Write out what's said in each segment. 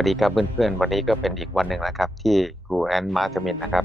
วัสดีครับเพื่อนๆ วันนี้ก็เป็นอีกวันหนึ่งนะครับ ที่ครูแอนมาร์ทมินนะครับ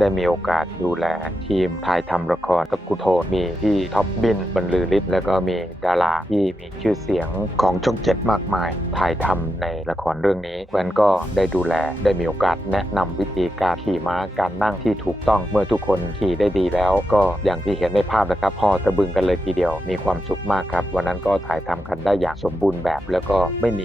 ได้มีโอกาสดูแลทีมถ่ายทำละครตะกุโทมีที่ท็อปบินบรรลือฤทธิ์แล้วก็มีดาราที่มีชื่อเสียงของช่องเจ็ดมากมาย ถ่ายทำในละครเรื่องนี้แวนก็ได้ดูแลได้มีโอกาสแนะนำวิธีการขี่ม้าการนั่งที่ถูกต้องเมื่อทุกคนขี่ได้ดีแล้ว ก็อย่างที่เห็นในภาพนะครับพอตะบึงกันเลยทีเดียวมีความสุขมากครับ วันนั้นก็ถ่ายทำกันได้อย่างสมบูรณ์แบบ แล้วก็ไม่มี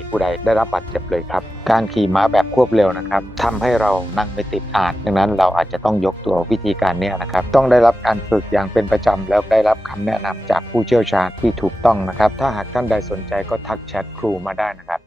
ผู้ใดได้รับบาดเจ็บเลยครับ การขี่ม้าแบบควบเร็วนะครับทำให้เรานั่งไม่ติดอ่านดังนั้นเราอาจจะต้องยกตัววิธีการเนี้ยนะครับ ต้องได้รับการฝึกอย่างเป็นประจำแล้วได้รับคำแนะนำจากผู้เชี่ยวชาญที่ถูกต้องนะครับ ถ้าหากท่านใดสนใจก็ทักแชทครูมาได้นะครับ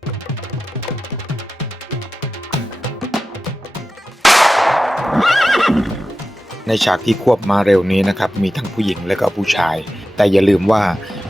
ในฉากที่ควบม้าเร็วนี้นะครับมีทั้งผู้หญิงและก็ผู้ชาย แต่อย่าลืมว่า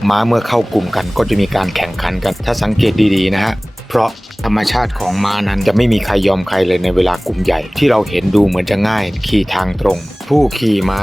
ม้าเมื่อเข้ากลุ่มกันก็จะมีการแข่งขันกัน ถ้าสังเกตดีๆนะฮะ เพราะธรรมชาติของม้านั้นจะไม่มีใครยอมใครเลยในเวลากลุ่มใหญ่ ที่เราเห็นดูเหมือนจะง่าย ขี่ทางตรง ผู้ขี่ม้า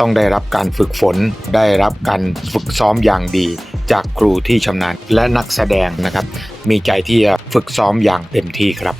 ต้องได้รับการฝึกฝน ได้รับการฝึกซ้อมอย่างดี จากครูที่ชำนาญและนักแสดงนะครับ มีใจที่จะฝึกซ้อมอย่างเต็มที่ครับ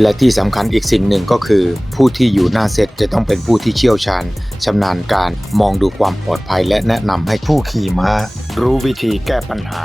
และที่สำคัญอีกสิ่งหนึ่งก็คือ ผู้ที่อยู่หน้าเซตจะต้องเป็นผู้ที่เชี่ยวชาญชำนาญการมองดูความปลอดภัย และแนะนำให้ผู้ขี่ม้า รู้วิธีแก้ปัญหา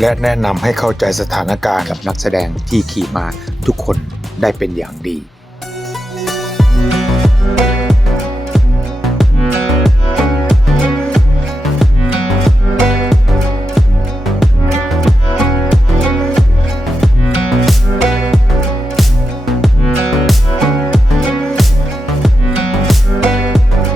และแนะนำให้เข้าใจสถานการณ์กับนักแสดงที่ขี่มาทุกคนได้เป็นอย่างดี